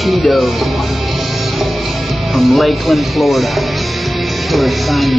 Tito from Lakeland, Florida. For a sign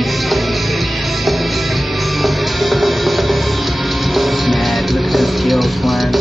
Mad. Look at those gills flying.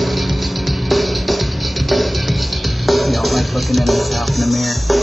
You don't like looking at himself in the mirror.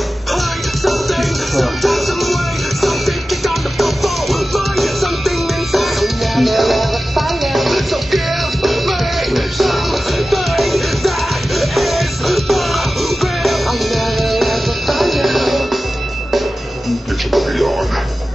It's a Rayon.